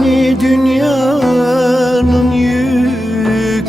fani dünyanın yükünü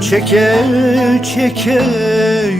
Çeke çeke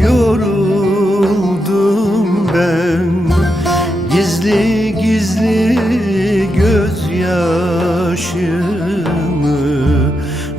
yoruldum ben. Gizli gizli gözyaşımı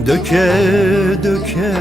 Döke döke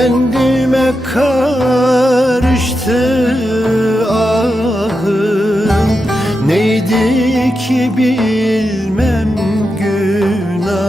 Bendime karıştı ahım. Neydi ki bilmem günahım.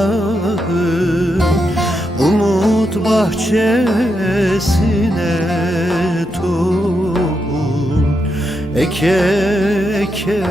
Umut bahçesine tohum. Eke eke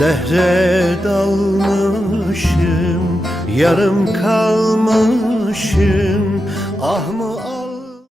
Dehre dalmışım, yarım kalmışım Ah mı al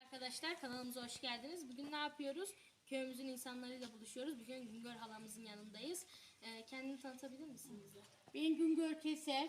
Arkadaşlar kanalımıza hoş geldiniz. Bugün ne yapıyoruz? Köyümüzün insanlarıyla buluşuyoruz. Bugün Güngör halamızın yanındayız. Ee, kendini tanıtabilir misin bize? Ben Güngör Keser,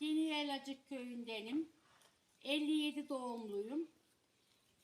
Yeni Yaylacık köyündenim. 57 doğumluyum.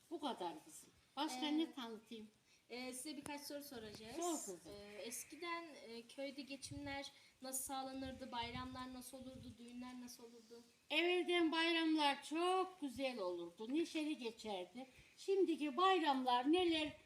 Bu kadar kızım. Başka ne tanıtayım? Ee, size birkaç soru soracağız. Sor kızım. Ee, eskiden e, köyde geçimler nasıl sağlanırdı? Bayramlar nasıl olurdu? Düğünler nasıl olurdu? Evvelden bayramlar çok güzel olurdu. Neşeli geçerdi. Şimdiki bayramlar neler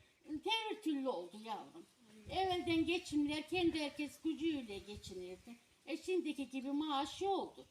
her türlü oldu yavrum. Evvelden geçimler kendi herkes gücüyle geçinirdi. E şimdiki gibi maaş oldu.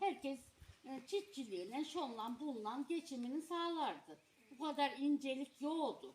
Herkes e, çiftçiliğiyle, şonla bunla geçimini sağlardı. Bu kadar incelik yoktu.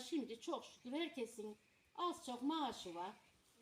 Şimdi çok şükür herkesin az çok maaşı var.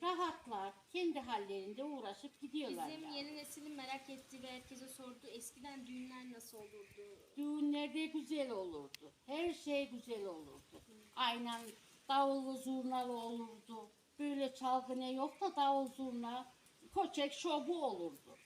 Rahatlar, kendi hallerinde uğraşıp gidiyorlar. Bizim yani. yeni neslin merak ettiği ve herkese sorduğu eskiden düğünler nasıl olurdu? Düğünlerde güzel olurdu. Her şey güzel olurdu. Aynen davullu zurnalı olurdu. Böyle çalgı ne yok da davul zurna, koçek şobu olurdu.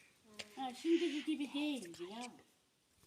Ha, şimdiki gibi değildi ya.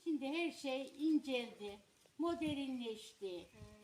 Şimdi her şey inceldi, modernleşti. Öyle.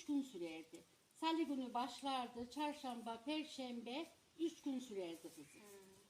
Düğünler kaç gün sürerdi? Üç gün sürerdi. Salı günü başlardı, çarşamba, perşembe üç gün sürerdi kızım.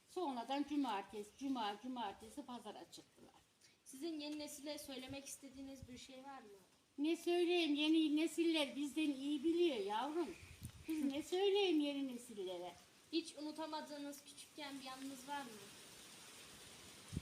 Sonradan cumartesi, cuma, cumartesi pazara çıktılar. Sizin yeni nesile söylemek istediğiniz bir şey var mı? Ne söyleyeyim yeni nesiller bizden iyi biliyor yavrum. Biz ne söyleyeyim yeni nesillere? Hiç unutamadığınız küçükken bir anınız var mı?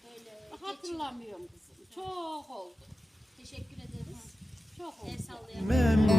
Böyle geçim- Hatırlamıyorum kızım. Çok oldu. Teşekkür ederiz. Çok oldu. El sallayalım. Mem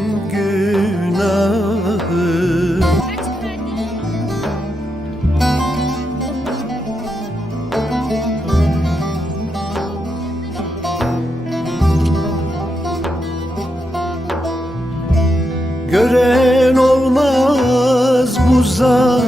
Gören olmaz bu zarımı.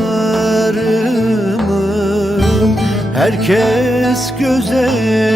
Herkes gözetir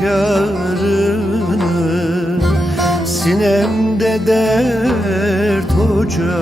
karını Sinemde dert ocağını.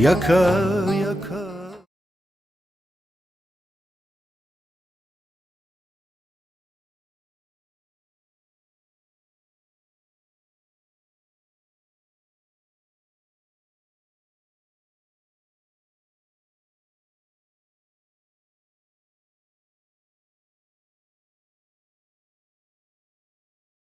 Yaka